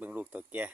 เบิ่งลูกตัวแก่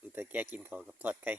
ลูกตัวแก่กินข้าวกับทอดไก่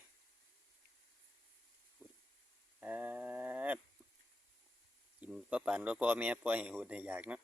กินป้าปานว่าพ่อแม่ปล่อให้หดให้อยากเนาะ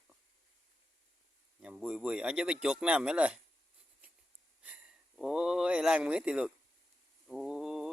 ยำบุยบุยเอาจะไปจกน้ำไหมล่ะโอ้ยล้างมือติลูกโอ้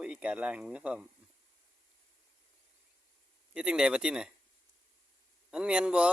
ยการล้างมือพร้อมยี่ตึงเดบัดที่ไหนมันเมียนบ่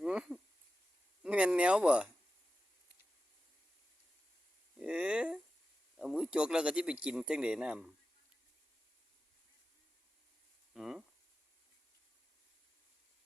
อื้อมันเมียนแนวบ่ เอ๊ะเอามือ จกแล้วก็ที่ไปกินจังเดน้ำหืม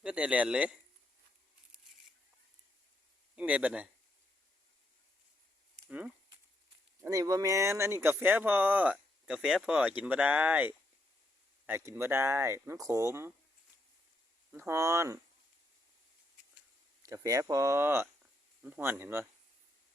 ก็แต่แหลนเลยยังไงบัดน่ะหืมอันนี้บ่แม่นอันนี้กาแฟพอกาแฟพอกินบ่ได้อ่ากินบ่ได้ มันขม มันฮ้อน กาแฟพอ มันฮ้อนเห็นบ่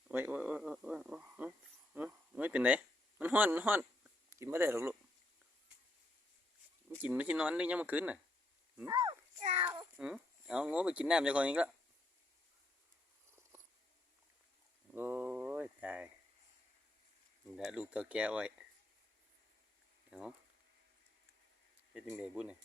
โอ้ยโอ้ยโอ้ยโอ้ยโอ้ยโอ้ยโอ้ยเป็นไร มันห้อนนห้อน กินไม่ได้หรอกลูกมันกินไม่ใช่นอนได้ยังมันคืนน่ะเจ้าอืมเอางูไปกินน้ำจะคอยอีกแล้วโอ้ยตายนี่แหละลูกตัวแก้วไว้เนาะเป็นยังไงบุญเนี่ย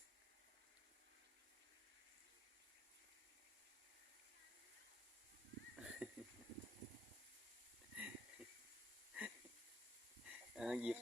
หยิบ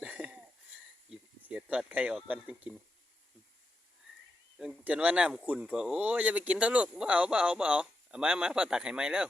หยิบเสียทอดไข่ออกกันจึงกิน จนว่าน้ำขุ่นพอโอ้ยจะไปกินเท่าลูกเบาเบาบ่เบาเอามามาพอตักให้ไหมแล้ว